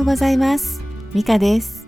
ようございます。ミカです。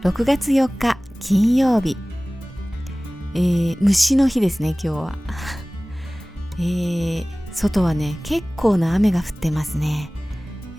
6月4日金曜日、えー、虫の日ですね今日は。えー、外はね結構な雨が降ってますね、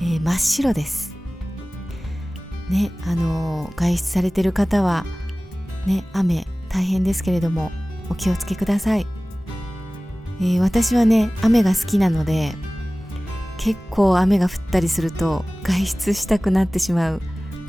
えー、真っ白です。ねあの外出されてる方はね雨大変ですけれどもお気をつけください、えー、私はね雨が好きなので結構雨が降ったりすると外出したくなってしまう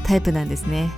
タイプなんですね。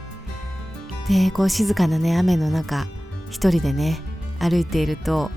でこう静かなね雨の中一人でね歩いていると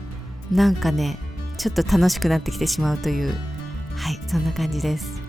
なんかねちょっと楽しくなってきてしまうというはいそんな感じです。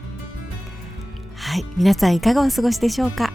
はい皆さんいかがお過ごしでしょうか？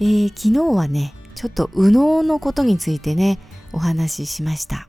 えー、昨日はねちょっと右脳のことについてねお話ししました。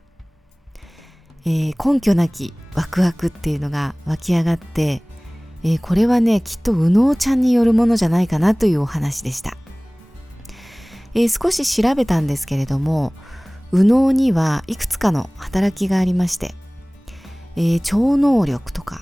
えー、根拠なきワクワクっていうのが湧き上がって、えー、これはねきっと右脳ちゃんによるものじゃないかなというお話でした、えー、少し調べたんですけれども右脳にはいくつかの働きがありまして、え超能力とか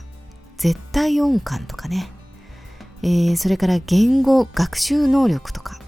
絶対音感とかね、えそれから言語学習能力とか、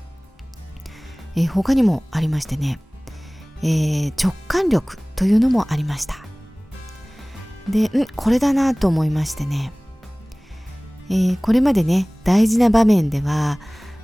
え他にもありましてね、え直感力というのもありました。で、ん、これだなと思いましてね、えー、これまでね、大事な場面では、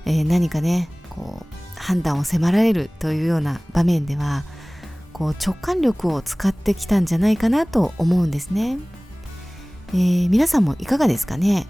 えー、何かね、こう、判断を迫られるというような場面では、こう直感力を使ってきたんじゃないかなと思うんですね。えー、皆さんもいかがですかね。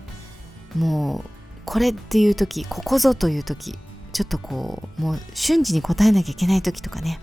もうこれっていう時ここぞという時ちょっとこうもう瞬時に答えなきゃいけない時とかね。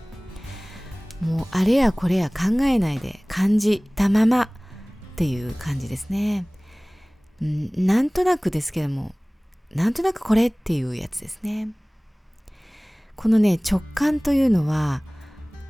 もうあれやこれや考えないで感じたままっていう感じですね。うん、なんとなくですけども、なんとなくこれっていうやつですね。このね、直感というのは、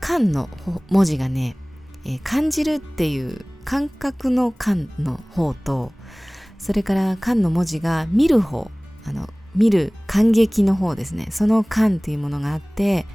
感の文字がね、えー、感じるっていう感覚の感の方と、それから感の文字が見る方、あの、見る感激の方ですね。その感っていうものがあって、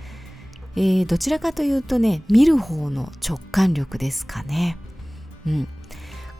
えー、どちらかというとね、見る方の直感力ですかね。うん。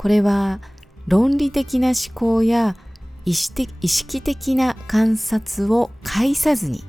これは論理的な思考や意識的な観察を介さずに、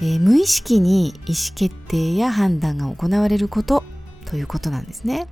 えー、無意識に意思決定や判断が行われることということなんですね。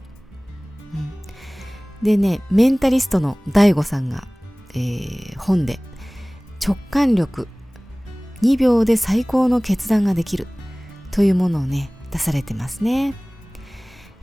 うん、でねメンタリストの DAIGO さんが、えー、本で直感力2秒で最高の決断ができるというものをね出されてますね。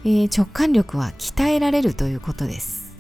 えー、直感力は鍛えられるということです。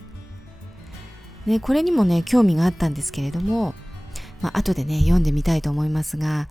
ね、これにもね、興味があったんですけれども、まあ、後でね、読んでみたいと思いますが、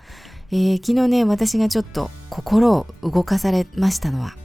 えー、昨日ね、私がちょっと心を動かされましたのは、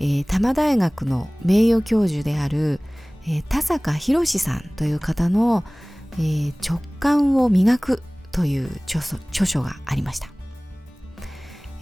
えー、多摩大学の名誉教授である、えー、田坂博さんという方の、えー、直感を磨くという著書がありました、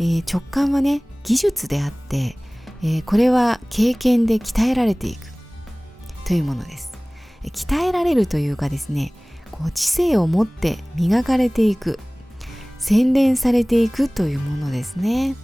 え、直感はね技術であってえー、これは経験で鍛えられていく。というものです。鍛えられるというかですねこう知性を持って磨かれていく。洗練されていくというものですね、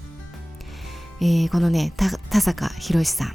えー、このね田坂宏さん。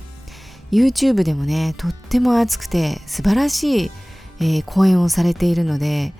YouTube でもねとっても熱くて素晴らしい、えー、講演をされているので、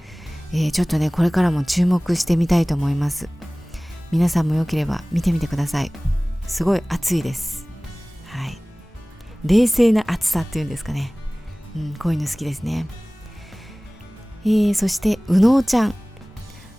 えー、ちょっとねこれからも注目してみたいと思います。皆さんもよければ見てみてください。すごい熱いです。はい。冷静な暑さっていうんですかね、うん、こういうの好きですね、えー、そして右脳ちゃん。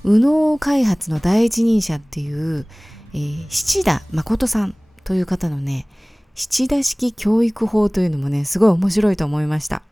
右脳開発の第一人者っていう、えー、七田誠さんという方のね七田式教育法というのもねすごい面白いと思いました、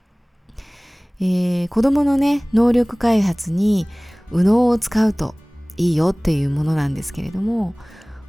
えー、子供のね能力開発に右脳を使うといいよっていうものなんですけれども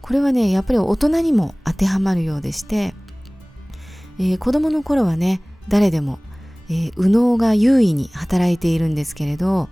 これはねやっぱり大人にも当てはまるようでしてえー、子供の頃はね誰でも、えー、右脳が優位に働いているんですけれど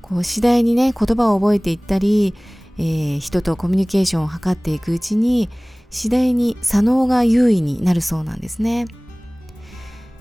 こう次第にね言葉を覚えていったり、えー、人とコミュニケーションを図っていくうちに次第に左脳が優位になるそうなんですね。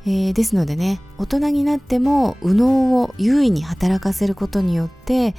えー、ですのでね大人になっても右脳を優位に働かせることによって、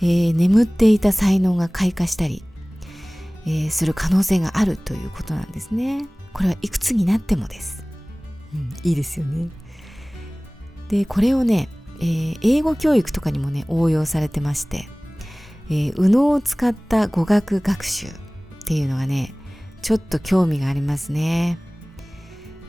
えー、眠っていた才能が開花したり、えー、する可能性があるということなんですね。これはいくつになってもです、うん、いいですよねでこれをねえー、英語教育とかにもね応用されてまして、えー、右脳を使った語学学習っていうのがねちょっと興味がありますね。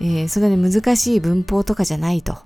えー、それはね難しい文法とかじゃないと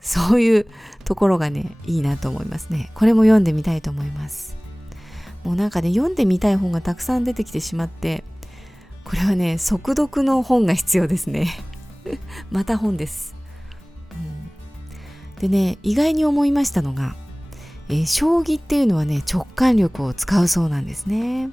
そういうところがねいいなと思いますね。これも読んでみたいと思います。もうなんかね読んでみたい本がたくさん出てきてしまってこれはね速読の本が必要ですね。また本です、うん、でね意外に思いましたのが、えー、将棋っていうのはね直感力を使うそうなんですね、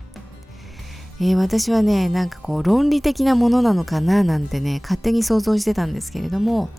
えー、私はねなんかこう論理的なものなのかななんてね勝手に想像してたんですけれども、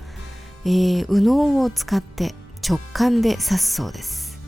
えー、右脳を使って直感で指すそうです。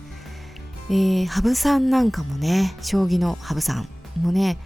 えー、羽生さんなんかもね将棋の羽生さんもね、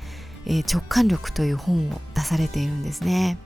えー、直感力という本を出されているんですね、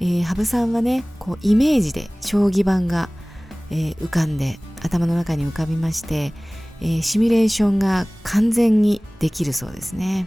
えー、羽生さんはねこうイメージで将棋盤が、えー、浮かんで頭の中に浮かびまして、え、シミュレーションが完全にできるそうですね、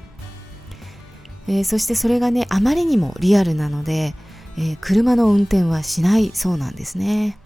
え、そしてそれがねあまりにもリアルなので、え、車の運転はしないそうなんですね。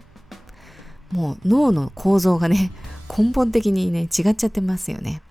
もう脳の構造がね根本的にね違っちゃってますよね。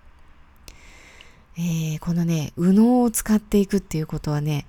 えー、このね右脳を使っていくっていうことはね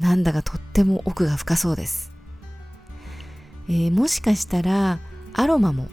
なんだかとっても奥が深そうです。えー、もしかしたらアロマも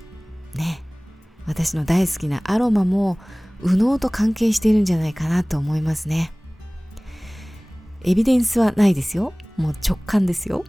ね私の大好きなアロマも右脳と関係しているんじゃないかなと思いますね。エビデンスはないですよ。もう直感ですよ。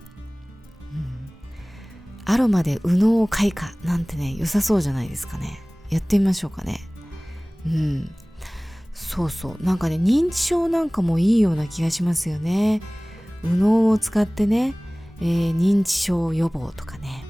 うん、アロマで右脳を開花なんてね良さそうじゃないですかね。やってみましょうかねうんそうそう。なんかね認知症なんかもいいような気がしますよね。右脳を使ってね、えー、認知症予防とかね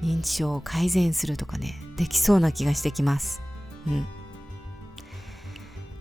認知症を改善するとかねできそうな気がしてきます。うん。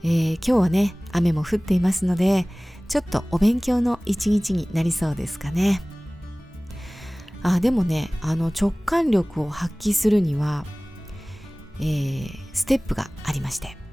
えー、今日はね雨も降っていますのでちょっとお勉強の一日になりそうですかね。あでもねあの直感力を発揮するにはえー、ステップがありまして。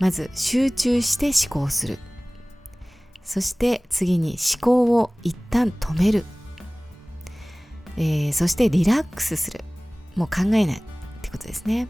まず集中して思考する。そして次に思考を一旦止める、えー、そしてリラックスする。もう考えないってことですね。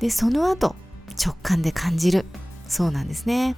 でその後直感で感じる。そうなんですね。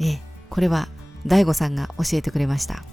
えー、これは DAIGO さんが教えてくれました、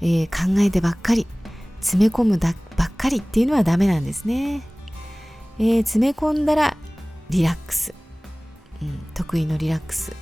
えー、考えてばっかり。詰め込むだばっかりっていうのはダメなんですね。えー、詰め込んだらリラックス、うん、得意のリラックス、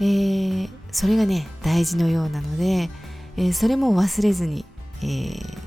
えー、それがね大事のようなので、えー、それも忘れずに、えー、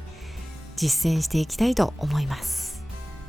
実践していきたいと思います。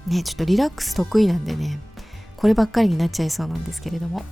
ね、ちょっとリラックス得意なんでねこればっかりになっちゃいそうなんですけれども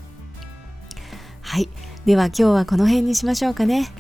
はいでは今日はこの辺にしましょうかね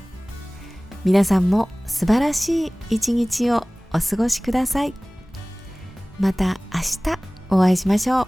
皆さんも素晴らしい一日をお過ごしください。また明日お会いしましょう。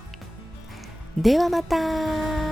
ではまた。